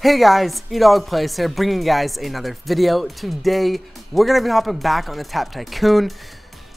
Hey guys, eDog Plays here, bringing you guys another video. Today, we're to be hopping back on the Tap Tycoon.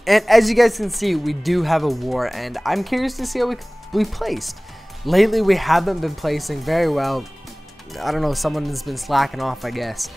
And as you guys can see, we do have a war, and I'm curious to see how we, we placed. Lately, we haven't been placing very well. I don't know, someone has been slacking off, I guess.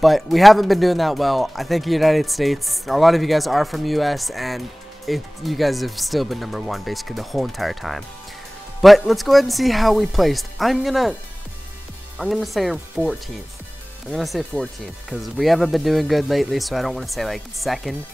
But we haven't been doing that well. I think United States, a lot of you guys are from US, and it, you guys have still been number one, basically, the whole entire time. But let's go ahead and see how we placed. I'm to I'm gonna say 14th. I'm gonna say 14th because we haven't been doing good lately, so I don't want to say like second.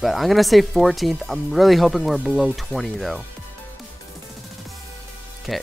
But I'm gonna say 14th. I'm really hoping we're below 20 though. Okay.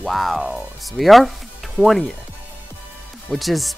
Wow. So we are 20th, which is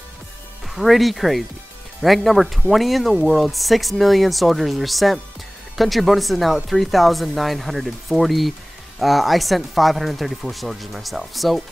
pretty crazy. Ranked number 20 in the world. 6 million soldiers are sent. Country bonuses now at 3,940. Uh, I sent 534 soldiers myself. So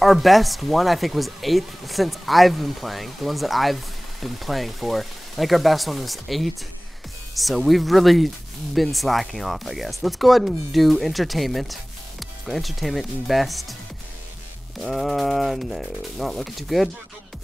our best one I think was eighth since I've been playing. The ones that I've been playing for, I think our best one was eight. So we've really been slacking off, I guess. Let's go ahead and do entertainment. Let's go entertainment and best. Uh, no, not looking too good.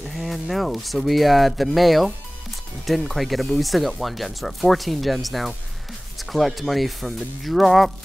And no, so we uh the mail didn't quite get it, but we still got one gem. So we're at 14 gems now. Let's collect money from the drop.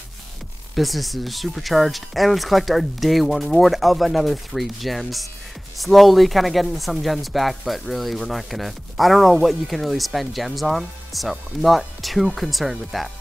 Businesses are supercharged. And let's collect our day one reward of another three gems. Slowly kind of getting some gems back, but really we're not to... I don't know what you can really spend gems on, so I'm not too concerned with that.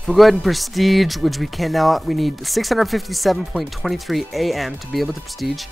If we go ahead and prestige, which we cannot, we need 657.23 AM to be able to prestige.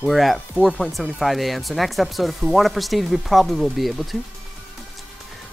We're at 4.75 AM. So next episode, if we want to prestige, we probably will be able to.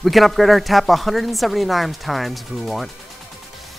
We can upgrade our tap 179 times if we want.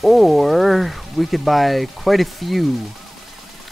Or we could buy quite a few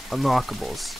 unlockables.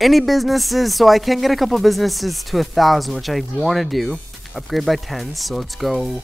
Any businesses, so I can get a couple businesses to a thousand, which I want to do. Upgrade by 10, so let's go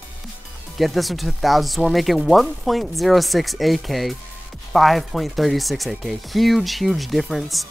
get this one to a thousand. So we're making 1.06 AK, 5.36 AK. Huge, huge difference.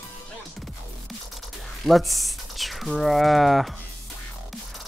Let's try.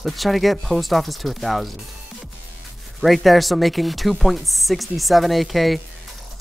Let's try to get post office to a thousand right there. So making 2.67 AK,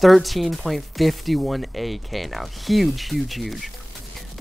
13.51 AK now. Huge, huge, huge.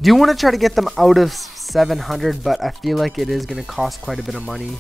Do want to try to get them out of 700, but I feel like it is going to cost quite a bit of money.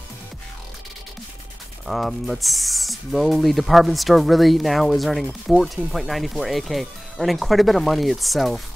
Um, let's slowly. Department store really now is earning 14.94 AK, earning quite a bit of money itself.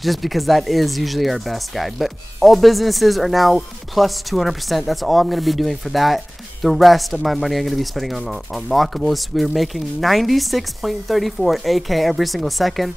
Just because that is usually our best guy. But all businesses are now plus 200%. That's all I'm going to be doing for that. The rest of my money I'm going to be spending on unlockables. We're making 96.34 AK every single second.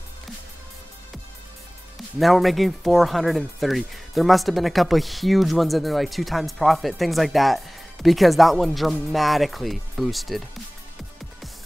Now we're making 430. There must have been a couple huge ones in there, like two times profit, things like that, because that one dramatically boosted.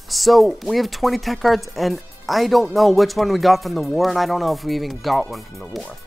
So we have 20 tech cards, and I don't know which one we got from the war, and I don't know if we even got one from the war.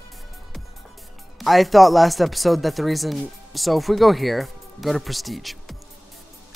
I thought last episode that the reason, so if we go here, go to prestige.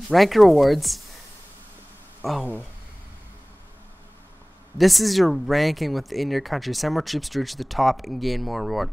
Rank rewards. Oh. This is your ranking within your country. Send more troops to reach the top and gain more reward.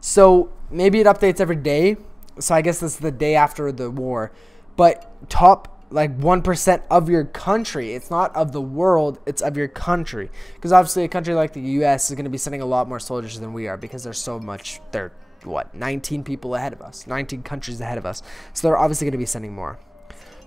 So maybe it updates every day. So I guess this is the day after the war. But top like 1% of your country. It's not of the world, it's of your country. Because obviously a country like the US is going to be sending a lot more soldiers than we are because there's so much, they're what, 19 people ahead of us, 19 countries ahead of us. So they're obviously going to be sending more.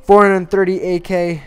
430 AK,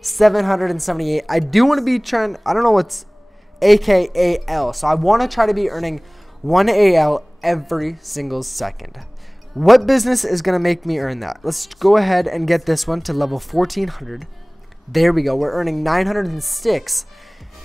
778. I do want to be trying, I don't know what's AKAL. So I want to try to be earning 1 AL every single second. What business is going to make me earn that? Let's go ahead and get this one to level 1400. There we go. We're earning 906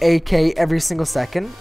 AK every single second.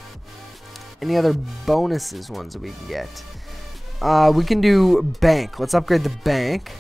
Any other bonuses ones that we can get? Uh, we can do bank. Let's upgrade the bank.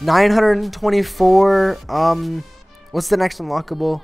924. Um, what's the next unlockable?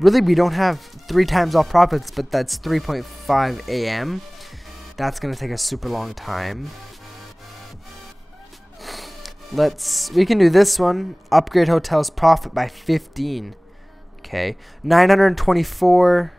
Really, we don't have three times all profits, but that's 3.5 AM. That's going to take a super long time. Let's, we can do this one. Upgrade hotels profit by 15. Okay. 924.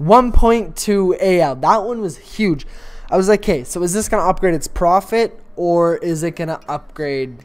1.2 AL. That one was huge. I was like, okay, so is this going to upgrade its profit or is it going to upgrade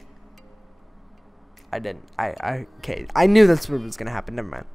I didn't. I, I, okay. I knew that's what was going to happen. Never mind.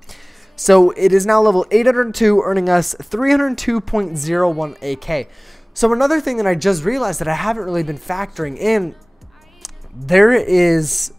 So it is now level 802, earning us 302.01 AK. So another thing that I just realized that I haven't really been factoring in, there is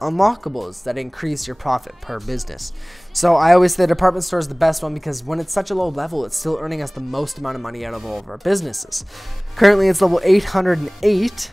unlockables that increase your profit per business. So I always say department store is the best one because when it's such a low level, it's still earning us the most amount of money out of all of our businesses. Currently, it's level 808.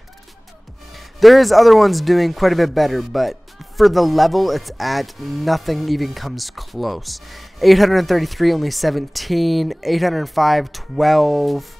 There is other ones doing quite a bit better, but for the level it's at, nothing even comes close. 833, only 17. 805, 12.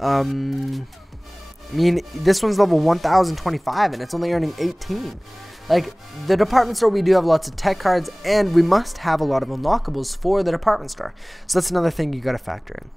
Um, I mean, this one's level 1025 and it's only earning 18. Like, the department store, we do have lots of tech cards and we must have a lot of unlockables for the department store. So that's another thing you got to factor in.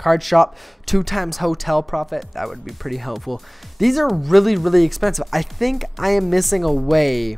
Card shop, two times hotel profit. That would be pretty helpful. These are really, really expensive. I think I am missing a way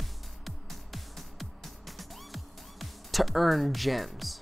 to earn gems.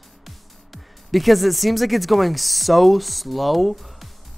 Because it seems like it's going so slow.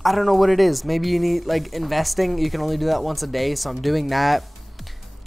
I don't know what it is. Maybe you need, like, investing. You can only do that once a day, so I'm doing that.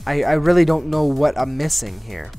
I, I really don't know what I'm missing here.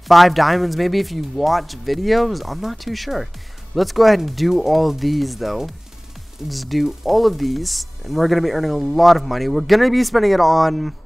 Five diamonds, maybe if you watch videos, I'm not too sure. Let's go ahead and do all of these though. Let's do all of these, and we're going to be earning a lot of money. We're going to be spending it on...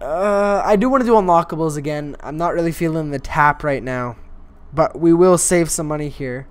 Uh, I do want to do unlockables again. I'm not really feeling the tap right now. But we will save some money here.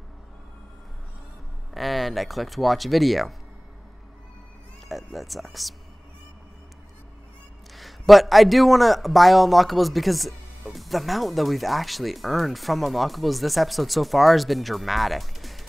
And I clicked watch video. That, that sucks. But I do want to buy all unlockables because the amount that we've actually earned from unlockables this episode so far has been dramatic.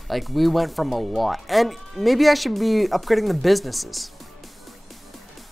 Like, we went from a lot. And maybe I should be upgrading the businesses.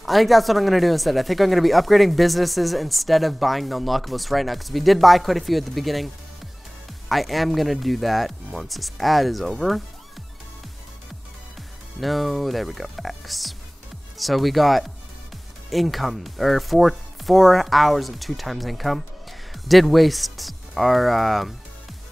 I think that's what I'm going to do instead. I think I'm going to be upgrading businesses instead of buying the unlockables right now. Because we did buy quite a few at the beginning. I am going to do that once this ad is over. No, there we go. X. So we got income, or four, four hours of two times income did waste our um,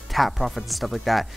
tap profits and stuff like that.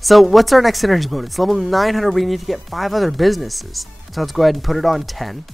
So what's our next synergy bonus? Level 900, we need to get five other businesses. So let's go ahead and put it on 10.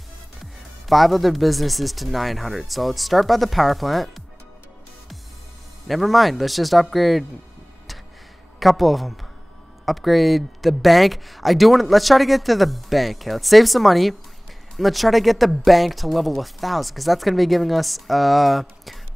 Five other businesses to 900. So let's start by the power plant. Never mind. Let's just upgrade a couple of them. Upgrade the bank. I do want to, let's try to get to the bank. Okay, let's save some money. And let's try to get the bank to level 1000 because that's going to be giving us uh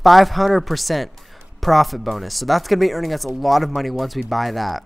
500% profit bonus. So that's going to be earning us a lot of money once we buy that.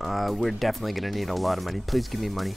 Uh, we're definitely going to need a lot of money. Please give me money.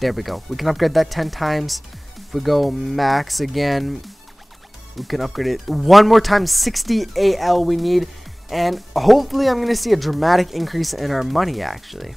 There we go. We can upgrade that 10 times. If we go max again, we can upgrade it one more time. 60 AL we need. And hopefully I'm going to see a dramatic increase in our money, actually.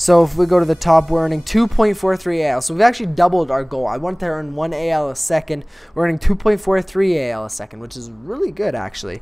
So if we go to the top, we're earning 2.43 AL. So we've actually doubled our goal. I want to earn 1 AL a second. We're earning 2.43 AL a second, which is really good, actually.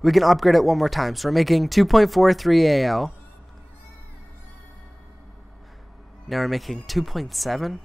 We can upgrade it one more time. So we're making 2.43 AL. Now we're making 2.7.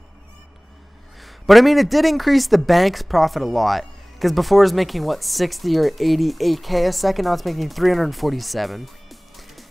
But I mean, it did increase the bank's profit a lot. Because before it was making, what, 60 or 88k a second. Now it's making 347.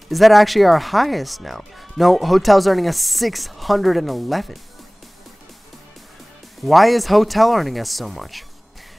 Is that actually our highest now? No, hotel's earning us 611. Why is hotel earning us so much?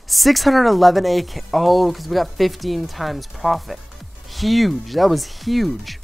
611 AK. Oh, because we got 15 times profit. Huge. That was huge.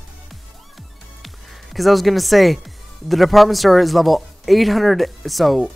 Because I was going to say, the department store is level 800. So,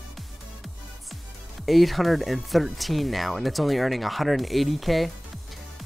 813 now. And it's only earning 180k.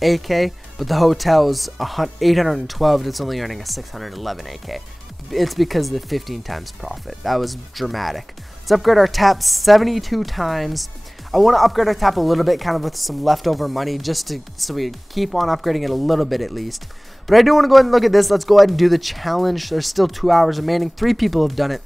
AK. But the hotel is 812. And it's only earning a 611 AK it's because of the 15 times profit. That was dramatic. Let's upgrade our tap 72 times. I want to upgrade our tap a little bit, kind of with some leftover money, just to so we keep on upgrading it a little bit at least. But I do want to go ahead and look at this. Let's go ahead and do the challenge. There's still two hours remaining. Three people have done it.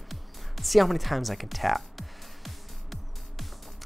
Let's see how many times I can tap.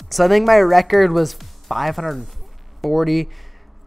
So I think my record was 540.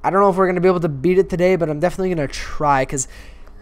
I don't know if we're going to be able to beat it today, but I'm definitely going to try because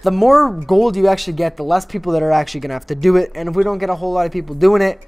the more gold you actually get, the less people that are actually going to have to do it. And if we don't get a whole lot of people doing it,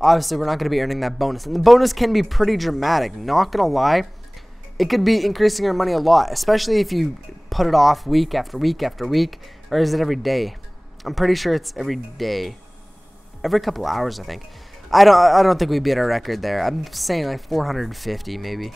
obviously we're not going to be earning that bonus. And the bonus can be pretty dramatic. Not going to lie. It could be increasing your money a lot, especially if you put it off week after week after week. Or is it every day? I'm pretty sure it's every day. Every couple hours, I think. I don't I don't think we beat our record there. I'm saying like 450 maybe.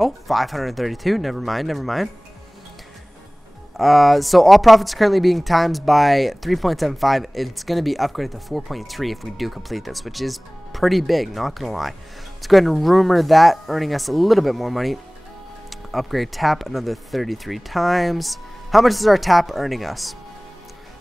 Oh, 532. Never mind. Never mind. Uh, so all profits currently being times by 3.75. It's going to be upgraded to 4.3 if we do complete this, which is pretty big, not going to lie. Let's go ahead and rumor that, earning us a little bit more money. Upgrade tap another 33 times. How much is our tap earning us?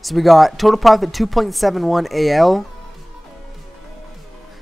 So we got total profit 2.71 AL.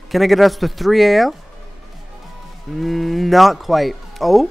Can I get us to 3 AL? Not quite. Oh,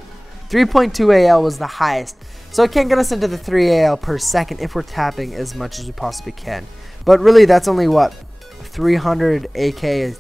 3.2 AL was the highest. So it can't get us into the 3 AL per second if we're tapping as much as we possibly can. But really, that's only what 300 AK is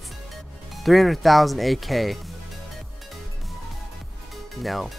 300,000 AK. No,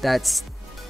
that's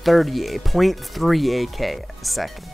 38.3 AK a second.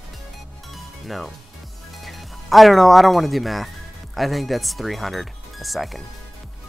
No, I don't know. I don't want to do math. I think that's 300 a second.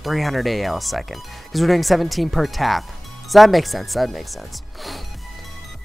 300 AL a second because we're doing 17 per tap. So that makes sense. That makes sense.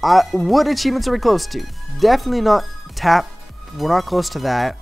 Uh, what achievements are we close to? Definitely not tap. We're not close to that.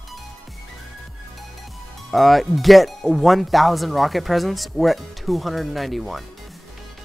Uh, get 1,000 rocket presents. We're at 291.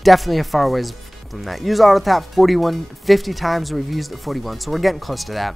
Definitely a far ways from that. Use auto tap 41, 50 times. We've used it 41, so we're getting close to that.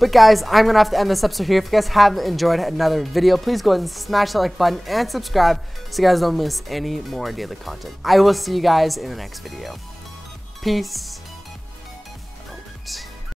But guys, I'm to have to end this episode here. If you guys have enjoyed another video, please go ahead and smash that like button and subscribe so you guys don't miss any more daily content. I will see you guys in the next video. Peace.